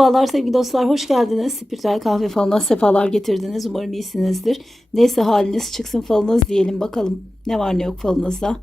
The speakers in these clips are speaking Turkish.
Merhabalar sevgili dostlar, hoş geldiniz. Spiritüel kahve falına sefalar getirdiniz. Umarım iyisinizdir. Neyse haliniz çıksın falınız diyelim bakalım. Ne var ne yok falınızda.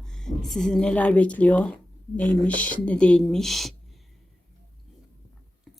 Sizi neler bekliyor, neymiş, ne değilmiş.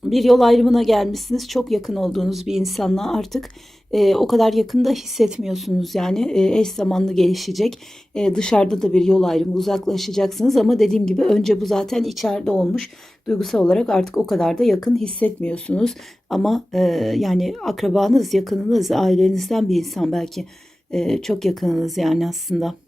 Bir yol ayrımına gelmişsiniz. Çok yakın olduğunuz bir insanla artık e, o kadar yakında hissetmiyorsunuz. Yani e, eş zamanlı gelişecek. E, dışarıda da bir yol ayrımı uzaklaşacaksınız. Ama dediğim gibi önce bu zaten içeride olmuş. Duygusal olarak artık o kadar da yakın hissetmiyorsunuz. Ama e, yani akrabanız, yakınınız, ailenizden bir insan belki e, çok yakınınız yani aslında.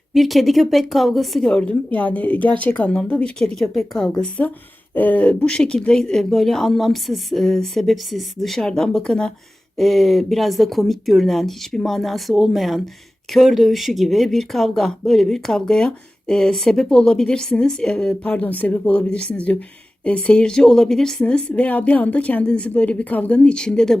Bir kedi köpek kavgası gördüm. Yani gerçek anlamda bir kedi köpek kavgası. Ee, bu şekilde e, böyle anlamsız, e, sebepsiz, dışarıdan bakana e, biraz da komik görünen, hiçbir manası olmayan, kör dövüşü gibi bir kavga. Böyle bir kavgaya e, sebep olabilirsiniz. E, pardon, sebep olabilirsiniz diyor. E, seyirci olabilirsiniz veya bir anda kendinizi böyle bir kavganın içinde de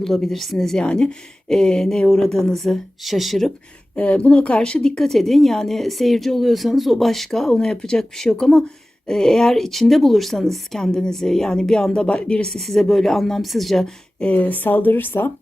bulabilirsiniz yani. E, neye uğradığınızı şaşırıp. E, Buna karşı dikkat edin. Yani seyirci oluyorsanız o başka, ona yapacak bir şey yok ama e, eğer içinde bulursanız kendinizi yani bir anda birisi size böyle anlamsızca e, saldırırsa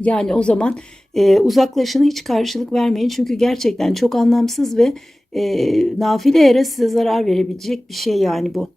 yani o zaman e, uzaklaşın hiç karşılık vermeyin. Çünkü gerçekten çok anlamsız ve e, nafile yere size zarar verebilecek bir şey yani bu.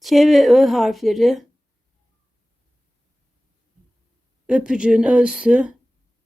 K ve Ö harfleri öpücüğün ö'sü,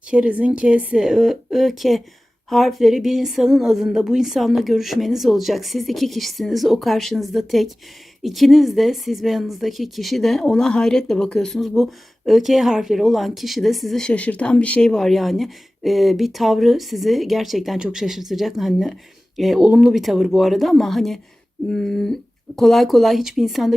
kerizin k'si, ö, ö, k harfleri bir insanın adında bu insanla görüşmeniz olacak. Siz iki kişisiniz, o karşınızda tek. İkiniz de siz ve yanınızdaki kişi de ona hayretle bakıyorsunuz. Bu ÖK harfleri olan kişi de sizi şaşırtan bir şey var yani. Ee, bir tavrı sizi gerçekten çok şaşırtacak. Hani e, olumlu bir tavır bu arada ama hani hmm, kolay kolay hiçbir insanda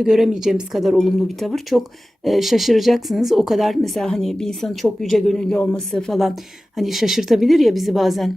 göremeyeceğimiz kadar olumlu bir tavır. Çok e, şaşıracaksınız. O kadar mesela hani bir insanın çok yüce gönüllü olması falan hani şaşırtabilir ya bizi bazen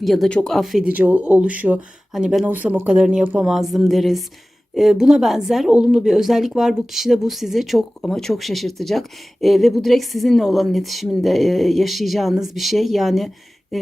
ya da çok affedici ol- oluşu. Hani ben olsam o kadarını yapamazdım deriz. E, Buna benzer olumlu bir özellik var. Bu kişide bu sizi çok ama çok şaşırtacak. E, ve bu direkt sizinle olan iletişiminde e, yaşayacağınız bir şey. Yani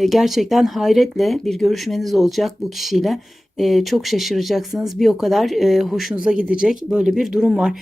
gerçekten hayretle bir görüşmeniz olacak bu kişiyle. E, çok şaşıracaksınız. Bir o kadar e, hoşunuza gidecek böyle bir durum var.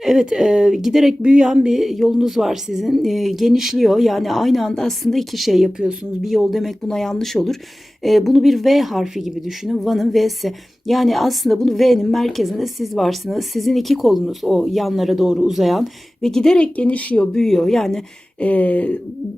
Evet, e, giderek büyüyen bir yolunuz var sizin. E, genişliyor. Yani aynı anda aslında iki şey yapıyorsunuz. Bir yol demek buna yanlış olur. E, bunu bir V harfi gibi düşünün. Van'ın V'si. Yani aslında bunu V'nin merkezinde siz varsınız. Sizin iki kolunuz o yanlara doğru uzayan ve giderek genişliyor, büyüyor. Yani e,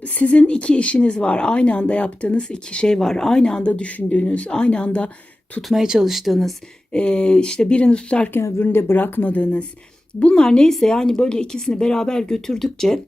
sizin iki işiniz var. Aynı anda yaptığınız iki şey var. Aynı anda düşündüğünüz, aynı anda tutmaya çalıştığınız, e, işte birini tutarken öbürünü de bırakmadığınız. Bunlar neyse yani böyle ikisini beraber götürdükçe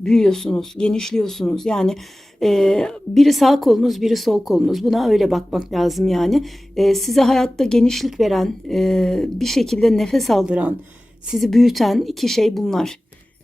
büyüyorsunuz, genişliyorsunuz. Yani e, biri sağ kolunuz, biri sol kolunuz. Buna öyle bakmak lazım yani. E, size hayatta genişlik veren, bir şekilde nefes aldıran, sizi büyüten iki şey bunlar.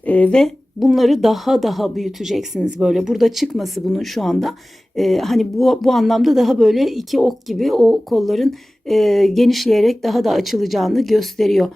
Ve bunları daha daha büyüteceksiniz böyle. Burada çıkması bunun şu anda. E, hani bu, bu anlamda daha böyle iki ok gibi o kolların e, genişleyerek daha da açılacağını gösteriyor.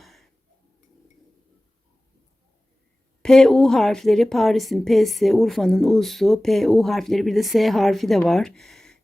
PU harfleri Paris'in P'si, Urfa'nın U'su, PU harfleri bir de S harfi de var.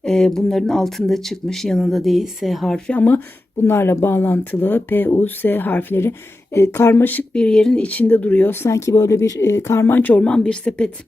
Ee, bunların altında çıkmış yanında değil S harfi ama bunlarla bağlantılı PU, S harfleri e, karmaşık bir yerin içinde duruyor. Sanki böyle bir e, karman çorman bir sepet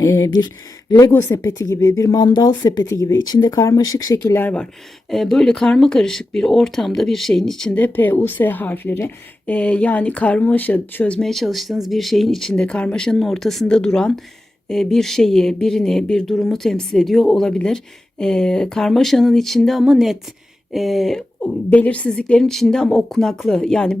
e, bir Lego sepeti gibi, bir mandal sepeti gibi içinde karmaşık şekiller var. E, Böyle karma karışık bir ortamda bir şeyin içinde P, U, S harfleri e, yani karmaşa çözmeye çalıştığınız bir şeyin içinde karmaşanın ortasında duran e, bir şeyi, birini, bir durumu temsil ediyor olabilir. E, Karmaşanın içinde ama net e, belirsizliklerin içinde ama okunaklı yani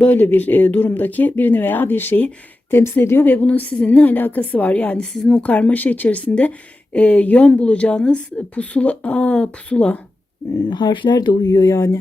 böyle bir e, durumdaki birini veya bir şeyi temsil ediyor ve bunun sizinle alakası var. Yani sizin o karmaşa içerisinde e, yön bulacağınız pusula, aa, pusula e, harfler de uyuyor yani.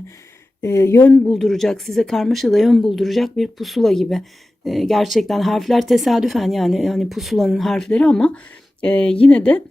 E, yön bulduracak, size karmaşada yön bulduracak bir pusula gibi. E, gerçekten harfler tesadüfen yani yani pusulanın harfleri ama e, yine de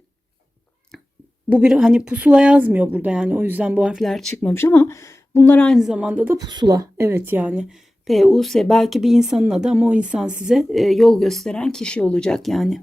bu bir hani pusula yazmıyor burada yani o yüzden bu harfler çıkmamış ama bunlar aynı zamanda da pusula. Evet yani P, U, S belki bir insanın adı ama o insan size e, yol gösteren kişi olacak yani.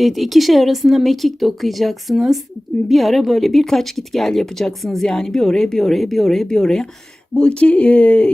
Evet, iki şey arasında mekik de okuyacaksınız. Bir ara böyle birkaç git gel yapacaksınız yani bir oraya bir oraya bir oraya bir oraya. Bu iki e,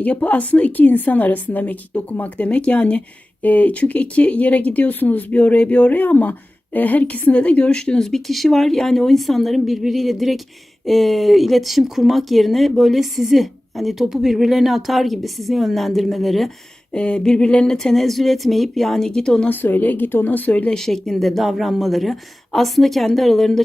yapı aslında iki insan arasında mekik dokumak demek. Yani e, çünkü iki yere gidiyorsunuz bir oraya bir oraya ama e, her ikisinde de görüştüğünüz bir kişi var. Yani o insanların birbiriyle direkt e, iletişim kurmak yerine böyle sizi hani topu birbirlerine atar gibi sizi yönlendirmeleri, birbirlerine tenezzül etmeyip yani git ona söyle, git ona söyle şeklinde davranmaları aslında kendi aralarında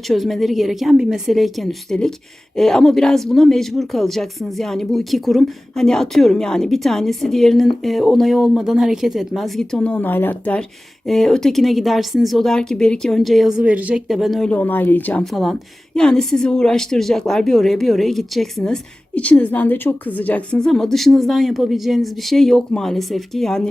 çözmeleri gereken bir meseleyken üstelik. E, ama biraz buna mecbur kalacaksınız. Yani bu iki kurum hani atıyorum yani bir tanesi diğerinin e, onayı olmadan hareket etmez. Git onu onaylat der. E, ötekine gidersiniz o der ki Beriki önce yazı verecek de ben öyle onaylayacağım falan. Yani sizi uğraştıracaklar bir oraya bir oraya gideceksiniz. İçinizden de çok kızacaksınız ama dışınızdan yapabileceğiniz bir şey yok maalesef ki. Yani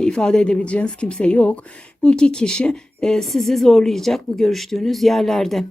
ifade edebileceğiniz kimse yok. Bu iki kişi e, sizi zorlayacak bu görüştüğünüz yerlerde.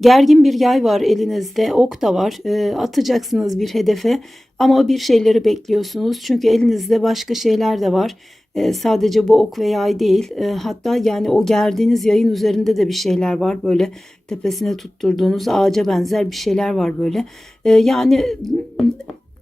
Gergin bir yay var elinizde, ok da var. E, atacaksınız bir hedefe ama bir şeyleri bekliyorsunuz. Çünkü elinizde başka şeyler de var. E, sadece bu ok ve yay değil. E, hatta yani o gerdiğiniz yayın üzerinde de bir şeyler var. Böyle tepesine tutturduğunuz ağaca benzer bir şeyler var böyle. E, yani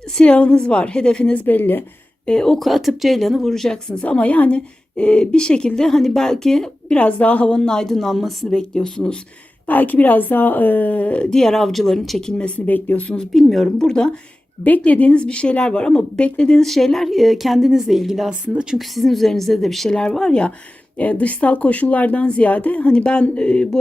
silahınız var, hedefiniz belli. E, oku atıp ceylanı vuracaksınız. Ama yani e, bir şekilde hani belki biraz daha havanın aydınlanmasını bekliyorsunuz. Belki biraz daha e, diğer avcıların çekilmesini bekliyorsunuz. Bilmiyorum. Burada beklediğiniz bir şeyler var ama beklediğiniz şeyler e, kendinizle ilgili aslında. Çünkü sizin üzerinizde de bir şeyler var ya. E, dışsal koşullardan ziyade hani ben e, bu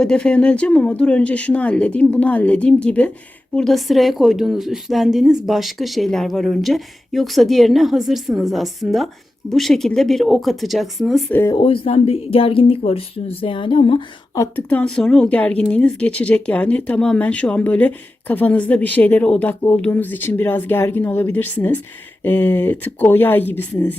hedefe yöneleceğim ama dur önce şunu halledeyim, bunu halledeyim gibi. Burada sıraya koyduğunuz, üstlendiğiniz başka şeyler var önce. Yoksa diğerine hazırsınız aslında. Bu şekilde bir ok atacaksınız. E, o yüzden bir gerginlik var üstünüzde yani ama attıktan sonra o gerginliğiniz geçecek yani. Tamamen şu an böyle kafanızda bir şeylere odaklı olduğunuz için biraz gergin olabilirsiniz. E, tıpkı o yay gibisiniz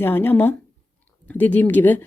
yani ama dediğim gibi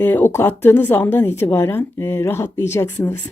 e, ok attığınız andan itibaren e, rahatlayacaksınız.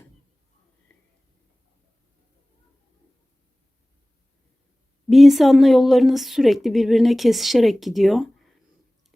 Bir insanla yollarınız sürekli birbirine kesişerek gidiyor.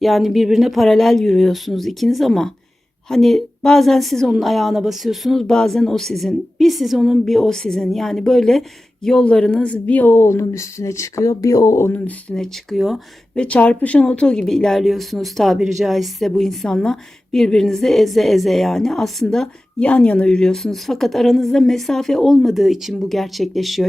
Yani birbirine paralel yürüyorsunuz ikiniz ama hani bazen siz onun ayağına basıyorsunuz, bazen o sizin. Bir siz onun, bir o sizin. Yani böyle yollarınız bir o onun üstüne çıkıyor, bir o onun üstüne çıkıyor ve çarpışan oto gibi ilerliyorsunuz tabiri caizse bu insanla. Birbirinizi eze eze yani aslında yan yana yürüyorsunuz. Fakat aranızda mesafe olmadığı için bu gerçekleşiyor.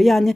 Yani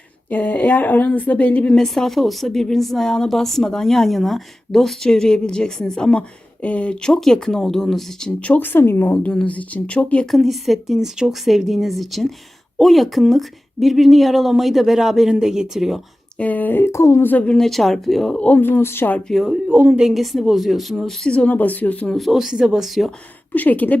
eğer aranızda belli bir mesafe olsa birbirinizin ayağına basmadan yan yana dostça yürüyebileceksiniz. Ama e, çok yakın olduğunuz için, çok samimi olduğunuz için, çok yakın hissettiğiniz, çok sevdiğiniz için o yakınlık birbirini yaralamayı da beraberinde getiriyor. E, kolunuz öbürüne çarpıyor, omzunuz çarpıyor, onun dengesini bozuyorsunuz, siz ona basıyorsunuz, o size basıyor. Bu şekilde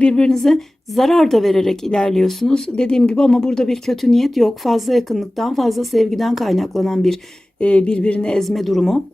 birbirinize zarar da vererek ilerliyorsunuz. Dediğim gibi ama burada bir kötü niyet yok. Fazla yakınlıktan, fazla sevgiden kaynaklanan bir e, birbirini ezme durumu.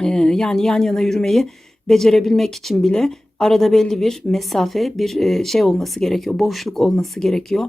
E, yani yan yana yürümeyi becerebilmek için bile arada belli bir mesafe, bir e, şey olması gerekiyor. Boşluk olması gerekiyor.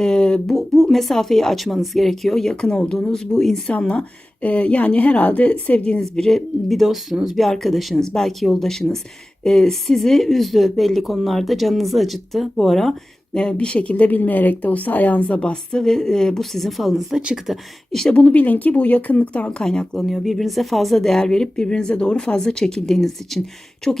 Bu, bu mesafeyi açmanız gerekiyor. Yakın olduğunuz bu insanla ee, yani herhalde sevdiğiniz biri, bir dostunuz, bir arkadaşınız, belki yoldaşınız e, sizi üzdü belli konularda, canınızı acıttı bu ara. E, bir şekilde bilmeyerek de olsa ayağınıza bastı ve e, bu sizin falınızda çıktı. İşte bunu bilin ki bu yakınlıktan kaynaklanıyor. Birbirinize fazla değer verip birbirinize doğru fazla çekildiğiniz için, çok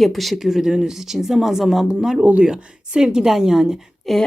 yapışık yürüdüğünüz için zaman zaman bunlar oluyor. Sevgiden yani.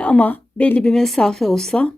Ama belli bir mesafe olsa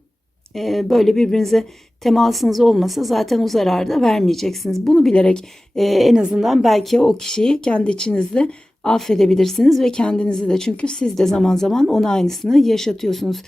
böyle birbirinize temasınız olmasa zaten o zararı da vermeyeceksiniz. Bunu bilerek e, en azından belki o kişiyi kendi içinizde affedebilirsiniz ve kendinizi de çünkü siz de zaman zaman ona aynısını yaşatıyorsunuz.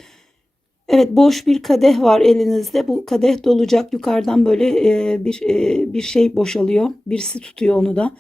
Evet boş bir kadeh var elinizde. Bu kadeh dolacak. Yukarıdan böyle e, bir e, bir şey boşalıyor. Birisi tutuyor onu da.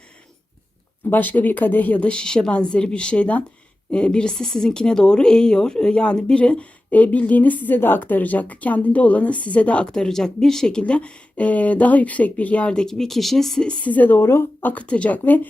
Başka bir kadeh ya da şişe benzeri bir şeyden e, birisi sizinkine doğru eğiyor. E, yani biri e, bildiğini size de aktaracak. Kendinde olanı size de aktaracak. Bir şekilde e, daha yüksek bir yerdeki bir kişi size doğru akıtacak ve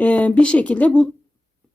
e, bir şekilde bu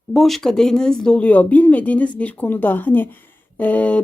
boş kadehiniz doluyor. Bilmediğiniz bir konuda hani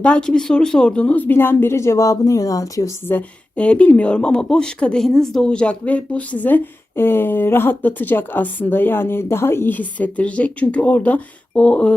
belki bir soru sordunuz bilen biri cevabını yöneltiyor size. Bilmiyorum ama boş kadehiniz dolacak ve bu size e, rahatlatacak aslında. Yani daha iyi hissettirecek. Çünkü orada o e,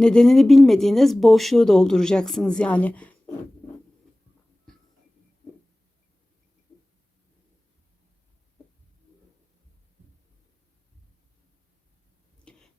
nedenini bilmediğiniz boşluğu dolduracaksınız yani.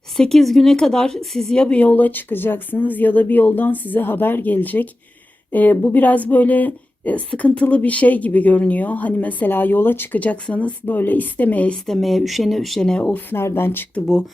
8 güne kadar siz ya bir yola çıkacaksınız ya da bir yoldan size haber gelecek. E, bu biraz böyle sıkıntılı bir şey gibi görünüyor. Hani mesela yola çıkacaksanız böyle istemeye istemeye, üşene üşene of nereden çıktı bu?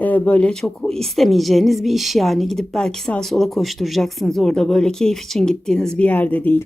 E, böyle çok istemeyeceğiniz bir iş yani. Gidip belki sağa sola koşturacaksınız orada böyle keyif için gittiğiniz bir yerde değil.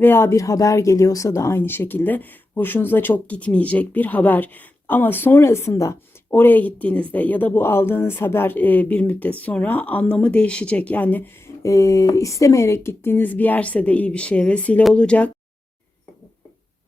Veya bir haber geliyorsa da aynı şekilde hoşunuza çok gitmeyecek bir haber. Ama sonrasında oraya gittiğinizde ya da bu aldığınız haber e, bir müddet sonra anlamı değişecek. Yani e, istemeyerek gittiğiniz bir yerse de iyi bir şeye vesile olacak.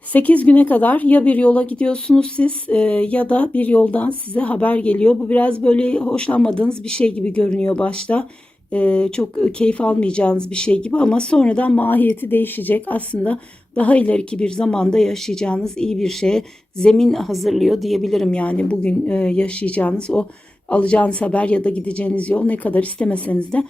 8 güne kadar ya bir yola gidiyorsunuz siz e, ya da bir yoldan size haber geliyor. Bu biraz böyle hoşlanmadığınız bir şey gibi görünüyor başta. E, çok keyif almayacağınız bir şey gibi ama sonradan mahiyeti değişecek. Aslında daha ileriki bir zamanda yaşayacağınız iyi bir şeye zemin hazırlıyor diyebilirim. Yani bugün e, yaşayacağınız o alacağınız haber ya da gideceğiniz yol ne kadar istemeseniz de e,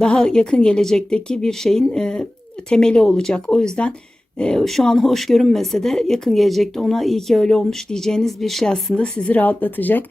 daha yakın gelecekteki bir şeyin e, temeli olacak. O yüzden şu an hoş görünmese de yakın gelecekte ona iyi ki öyle olmuş diyeceğiniz bir şey aslında sizi rahatlatacak.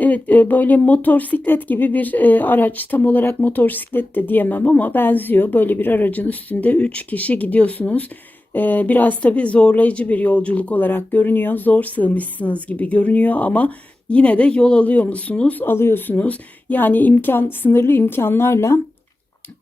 Evet e, böyle motosiklet gibi bir e, araç tam olarak motosiklet de diyemem ama benziyor. Böyle bir aracın üstünde 3 kişi gidiyorsunuz. E, biraz tabii zorlayıcı bir yolculuk olarak görünüyor. Zor sığmışsınız gibi görünüyor ama yine de yol alıyor musunuz? Alıyorsunuz. Yani imkan sınırlı imkanlarla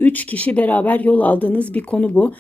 3 kişi beraber yol aldığınız bir konu bu.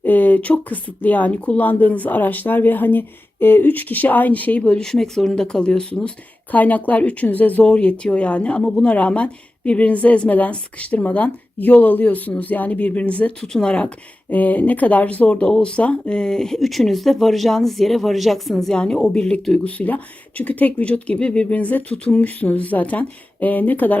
Çok kısıtlı yani kullandığınız araçlar ve hani 3 kişi aynı şeyi bölüşmek zorunda kalıyorsunuz. Kaynaklar üçünüze zor yetiyor yani ama buna rağmen birbirinizi ezmeden, sıkıştırmadan yol alıyorsunuz. Yani birbirinize tutunarak e, ne kadar zor da olsa e, üçünüz de varacağınız yere varacaksınız yani o birlik duygusuyla. Çünkü tek vücut gibi birbirinize tutunmuşsunuz zaten. E, ne kadar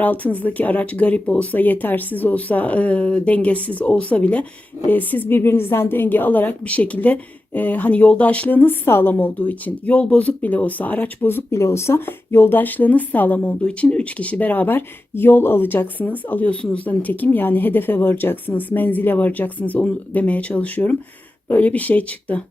altınızdaki araç garip olsa, yetersiz olsa, e, dengesiz olsa bile e, siz birbirinizden denge alarak bir şekilde e, hani yoldaşlığınız sağlam olduğu için yol bozuk bile olsa araç bozuk bile olsa yoldaşlığınız sağlam olduğu için 3 kişi beraber yol alacaksınız alıyorsunuz da nitekim yani hedefe varacaksınız menzile varacaksınız onu demeye çalışıyorum böyle bir şey çıktı.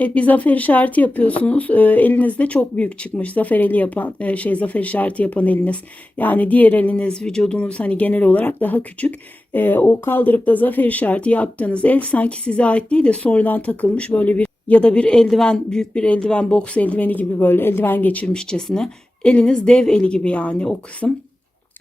Evet bir zafer işareti yapıyorsunuz. E, elinizde çok büyük çıkmış. Zafer eli yapan e, şey zafer işareti yapan eliniz. Yani diğer eliniz vücudunuz hani genel olarak daha küçük. E, o kaldırıp da zafer işareti yaptığınız el sanki size ait değil de sonradan takılmış böyle bir ya da bir eldiven büyük bir eldiven boks eldiveni gibi böyle eldiven geçirmişçesine. Eliniz dev eli gibi yani o kısım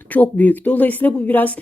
çok büyük. Dolayısıyla bu biraz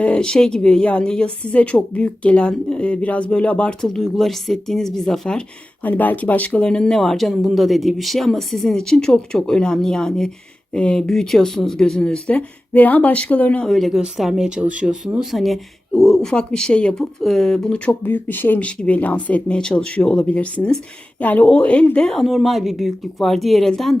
şey gibi yani ya size çok büyük gelen e, biraz böyle abartılı duygular hissettiğiniz bir zafer. Hani belki başkalarının ne var canım bunda dediği bir şey ama sizin için çok çok önemli yani e, büyütüyorsunuz gözünüzde veya başkalarına öyle göstermeye çalışıyorsunuz. Hani ufak bir şey yapıp e, bunu çok büyük bir şeymiş gibi lanse etmeye çalışıyor olabilirsiniz. Yani o elde anormal bir büyüklük var. Diğer elden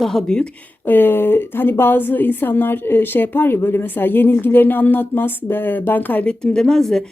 daha büyük. E, hani bazı insanlar e, şey yapar ya böyle mesela yenilgilerini anlatmaz. Ben kaybettim demez de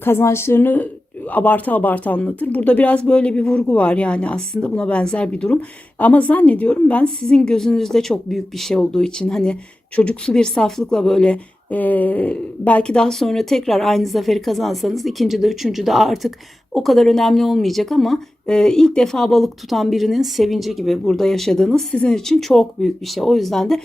kazançlarını abartı abartı anlatır. Burada biraz böyle bir vurgu var yani aslında buna benzer bir durum. Ama zannediyorum ben sizin gözünüzde çok büyük bir şey olduğu için hani çocuksu bir saflıkla böyle ee, belki daha sonra tekrar aynı zaferi kazansanız ikinci de üçüncü de artık o kadar önemli olmayacak ama e, ilk defa balık tutan birinin sevinci gibi burada yaşadığınız sizin için çok büyük bir şey. O yüzden de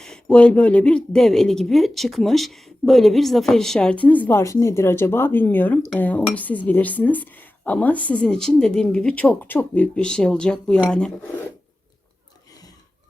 bu el böyle bir dev eli gibi çıkmış. Böyle bir zafer işaretiniz var. Nedir acaba bilmiyorum. E, onu siz bilirsiniz. Ama sizin için dediğim gibi çok çok büyük bir şey olacak bu yani.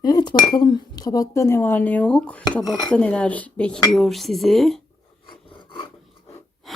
Evet bakalım tabakta ne var ne yok. Tabakta neler bekliyor sizi.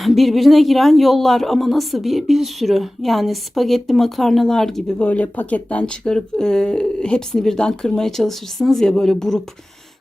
Birbirine giren yollar ama nasıl bir bir sürü. Yani spagetti makarnalar gibi böyle paketten çıkarıp e, hepsini birden kırmaya çalışırsınız ya böyle burup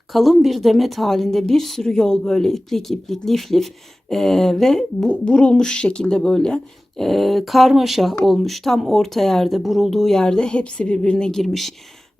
kalın bir demet halinde bir sürü yol böyle iplik iplik lif lif e, ve bu, burulmuş şekilde böyle e, karmaşa olmuş tam orta yerde burulduğu yerde hepsi birbirine girmiş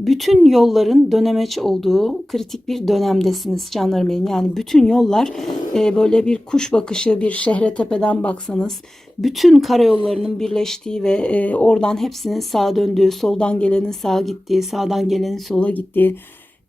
bütün yolların dönemeç olduğu kritik bir dönemdesiniz canlarım benim. Yani bütün yollar e, böyle bir kuş bakışı, bir şehre tepeden baksanız bütün karayollarının birleştiği ve e, oradan hepsinin sağa döndüğü, soldan gelenin sağa gittiği, sağdan gelenin sola gittiği,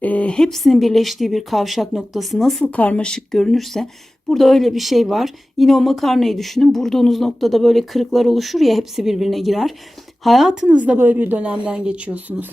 e, hepsinin birleştiği bir kavşak noktası nasıl karmaşık görünürse burada öyle bir şey var. Yine o makarnayı düşünün. Vurduğunuz noktada böyle kırıklar oluşur ya hepsi birbirine girer. Hayatınızda böyle bir dönemden geçiyorsunuz.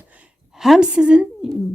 Hem sizin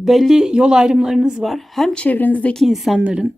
belli yol ayrımlarınız var hem çevrenizdeki insanların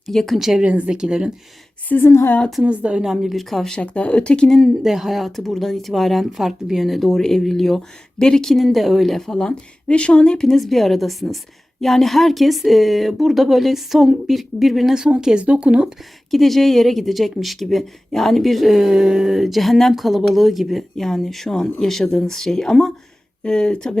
yakın çevrenizdekilerin sizin hayatınızda önemli bir kavşakta. Ötekinin de hayatı buradan itibaren farklı bir yöne doğru evriliyor. Berikinin de öyle falan. Ve şu an hepiniz bir aradasınız. Yani herkes e, burada böyle son bir birbirine son kez dokunup gideceği yere gidecekmiş gibi. Yani bir e, cehennem kalabalığı gibi yani şu an yaşadığınız şey. Ama e, tabii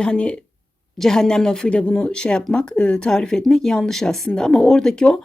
hani cehennem lafıyla bunu şey yapmak, e, tarif etmek yanlış aslında. Ama oradaki o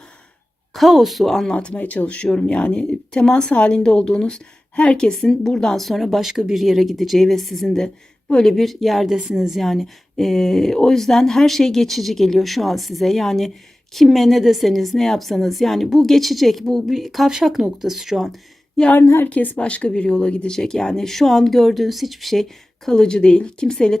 kaosu anlatmaya çalışıyorum. Yani temas halinde olduğunuz herkesin buradan sonra başka bir yere gideceği ve sizin de böyle bir yerdesiniz yani. Ee, o yüzden her şey geçici geliyor şu an size. Yani kime ne deseniz ne yapsanız yani bu geçecek. Bu bir kavşak noktası şu an. Yarın herkes başka bir yola gidecek. Yani şu an gördüğünüz hiçbir şey kalıcı değil. Kimseyle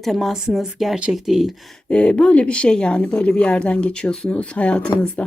temasınız gerçek değil. Ee, böyle bir şey yani böyle bir yerden geçiyorsunuz hayatınızda.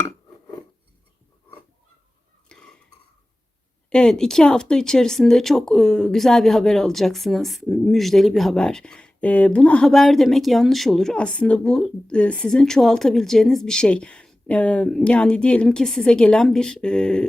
Evet, iki hafta içerisinde çok e, güzel bir haber alacaksınız. Müjdeli bir haber. E, buna haber demek yanlış olur. Aslında bu e, sizin çoğaltabileceğiniz bir şey. E, yani diyelim ki size gelen bir e,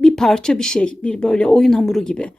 bir parça bir şey, bir böyle oyun hamuru gibi.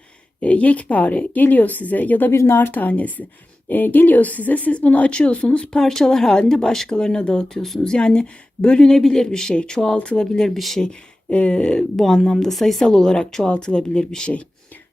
E, yekpare geliyor size ya da bir nar tanesi. E, geliyor size siz bunu açıyorsunuz parçalar halinde başkalarına dağıtıyorsunuz. Yani bölünebilir bir şey, çoğaltılabilir bir şey e, bu anlamda sayısal olarak çoğaltılabilir bir şey.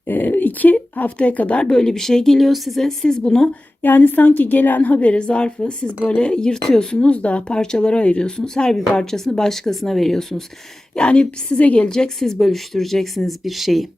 E, iki haftaya kadar böyle bir şey geliyor size. Siz bunu yani sanki gelen haberi zarfı siz böyle yırtıyorsunuz da parçalara ayırıyorsunuz. Her bir parçasını başkasına veriyorsunuz. Yani size gelecek siz bölüştüreceksiniz bir şeyi.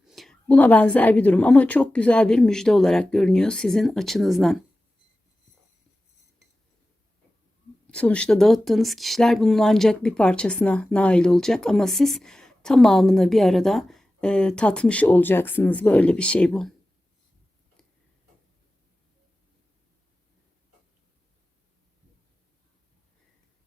Buna benzer bir durum ama çok güzel bir müjde olarak görünüyor sizin açınızdan. Sonuçta dağıttığınız kişiler bunun ancak bir parçasına nail olacak ama siz tamamını bir arada e, tatmış olacaksınız. Böyle bir şey bu.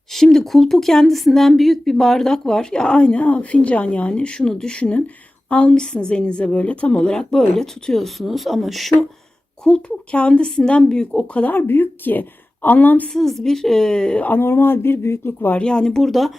Şimdi kulpu kendisinden büyük bir bardak var. Ya aynı fincan yani. Şunu düşünün. Almışsınız elinize böyle tam olarak böyle tutuyorsunuz. Ama şu kulpu kendisinden büyük. O kadar büyük ki anlamsız bir e, anormal bir büyüklük var. Yani burada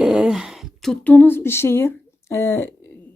e, tuttuğunuz bir şeyi e,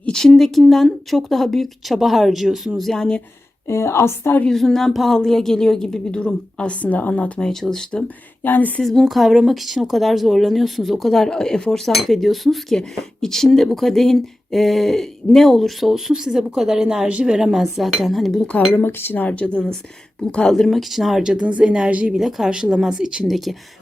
içindekinden çok daha büyük çaba harcıyorsunuz. Yani e, astar yüzünden pahalıya geliyor gibi bir durum aslında anlatmaya çalıştım. Yani siz bunu kavramak için o kadar zorlanıyorsunuz, o kadar efor sarf ediyorsunuz ki içinde bu kadehin e, ne olursa olsun size bu kadar enerji veremez zaten. Hani bunu kavramak için harcadığınız, bunu kaldırmak için harcadığınız enerjiyi bile karşılamaz içindeki.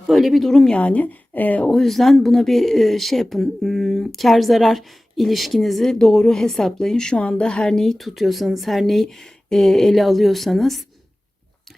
Böyle bir durum yani. E, o yüzden buna bir e, şey yapın, hmm, kar zarar ilişkinizi doğru hesaplayın. Şu anda her neyi tutuyorsanız, her neyi e, ele alıyorsanız,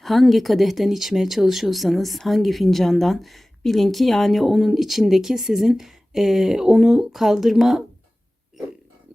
hangi kadehten içmeye çalışıyorsanız, hangi fincandan bilin ki yani onun içindeki sizin e, onu kaldırma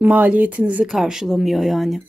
maliyetinizi karşılamıyor yani.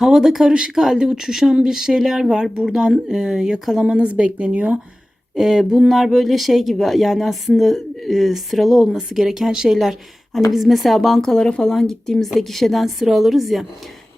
Havada karışık halde uçuşan bir şeyler var. Buradan e, yakalamanız bekleniyor. E, bunlar böyle şey gibi yani aslında e, sıralı olması gereken şeyler. Hani biz mesela bankalara falan gittiğimizde gişeden sıra alırız ya.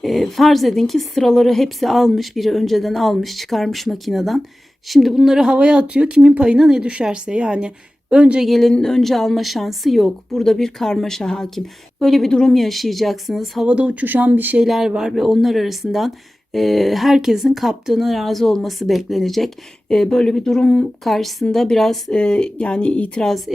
E, farz edin ki sıraları hepsi almış. Biri önceden almış çıkarmış makineden. Şimdi bunları havaya atıyor. Kimin payına ne düşerse yani Önce gelenin önce alma şansı yok. Burada bir karmaşa hakim. Böyle bir durum yaşayacaksınız. Havada uçuşan bir şeyler var ve onlar arasından e, herkesin kaptığına razı olması beklenecek. E, böyle bir durum karşısında biraz e, yani itiraz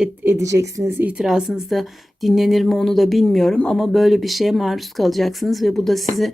edeceksiniz. İtirazınız da dinlenir mi onu da bilmiyorum ama böyle bir şeye maruz kalacaksınız ve bu da size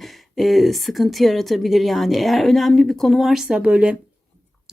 sıkıntı yaratabilir yani. Eğer önemli bir konu varsa böyle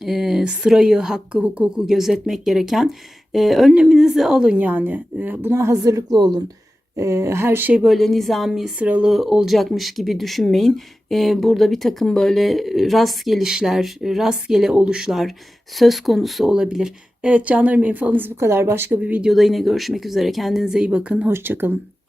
e, sırayı, hakkı, hukuku gözetmek gereken e, önleminizi alın yani. E, buna hazırlıklı olun. E, her şey böyle nizami, sıralı olacakmış gibi düşünmeyin. E, burada bir takım böyle rast gelişler, rastgele oluşlar söz konusu olabilir. Evet canlarım falanız bu kadar. Başka bir videoda yine görüşmek üzere. Kendinize iyi bakın. Hoşçakalın.